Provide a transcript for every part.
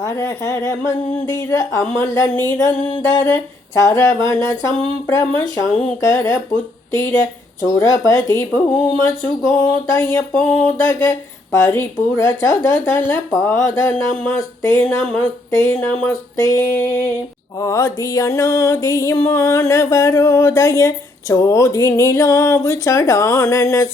ஹரஹர மந்திர அமல நிரந்தர சரவண சம்பிரம சங்கர புத்திர சுரபதி பூம சுகோதய போதக பரிபுர சததல பாத நமஸ்தே நமஸ்தே நமஸ்தே. ஆதி அநாதியுமானவரோதய சோதி நிலாவு சடானன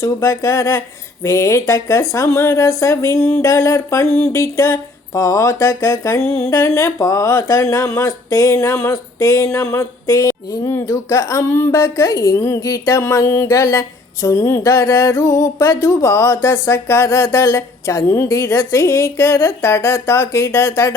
சுபகர வேதக சமரச விண்டலர் பண்டித पातकखण्डन पात नमस्ते नमस्ते नमस्ते इन्दुक अम्बक इङ्गितमङ्गल சுந்தரரூபதுவாதசகரதல சந்திரசேகர தட தாக்கிட தட.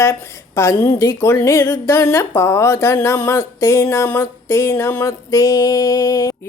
பந்திக்குள் நிர்தன பாத நமஸ்தே நமஸ்தே நமஸ்தே.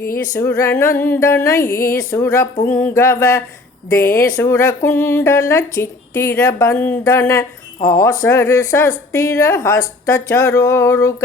ஈசுரநந்தன ஈசுர புங்கவ देसुरकुण्डल चित्तिरबन्धन आसरसस्थिरहस्तचरोरुक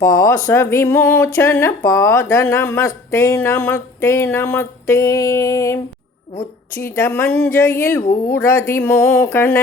पासविमोचन पादनमस्ते नमस्ते नमस्ते उच्चितमञ्जयिल् ऊरधिमोकण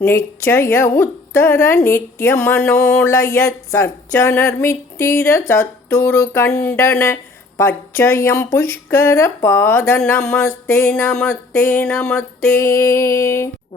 நிச்சய உத்தர நித்திய மனோலய சர்ச்சனர்மித்திர சத்துரு கண்டன பச்சயம் புஷ்கர பாத நமஸ்தே நமஸ்தே நமஸ்தே.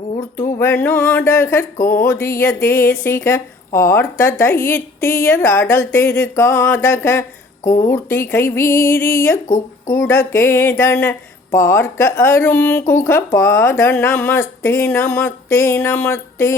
ஊர்த்துவ நாடகர் கோதிய தேசிக ஆர்த்த தைத்தியர் அடல் தெரு காதக கூர்த்திகை வீரிய குக்குட கேதன பார்க்க அரும் குக பாத நமஸ்தே நமஸ்தே நமஸ்தே.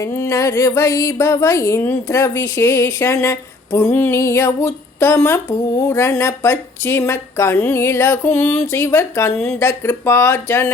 என்னரு வைபவ இந்திர விசேஷன புண்ணிய உத்தம பூரண பச்சிம கண்ணிலகும் சிவகந்த கிருபாஜன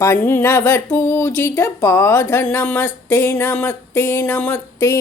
பன்னவர் பூஜித பாத நமஸ்தே நமஸ்தே நமஸ்தே.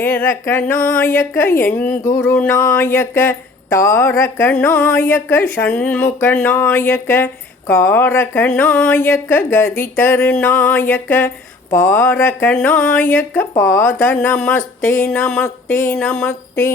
ஏரக நாயக என் குருநாயக தாரக நாயக ஷண்முக நாயக காரக நாயக கதிதரு நாயக பாரக நாயಕ பாத நமஸ்தே நமஸ்தே நமஸ்தே.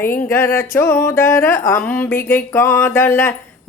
ஐங்கர சோதர அம்பிகை காதல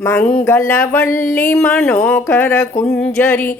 மங்களவள்ளி மனோகர குஞ்சரி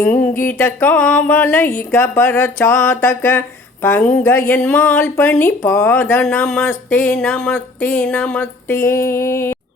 இங்கித காவல இகபர சாதக பங்கையன் மால்பணி பாத நமஸ்தே நமஸ்தே நமஸ்தே.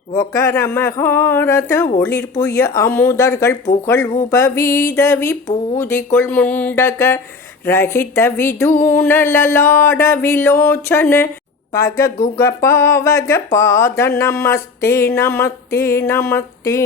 ஒகரமகாரத ஒளிர்புய அமுதர்கள் புகழ் உபவீதவி பூதிக்குள் முண்டக ரகித விதூணலலாட விலோச்சன பககுக பாவக பாத நமஸ்தே நமஸ்தே நமஸ்தே.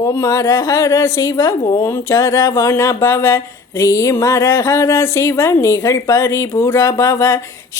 ஓமரஹர சிவ ஓம் சரவணபவ ரீமரஹர சிவ நிகழ் பரிபுரபவ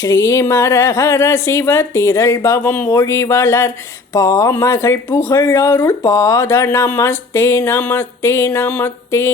ஸ்ரீமரஹர சிவ திரள்பவம் ஒழிவளர் பாமகள் புகழ் அருள் பாத நமஸ்தே நமஸ்தே நமஸ்தே.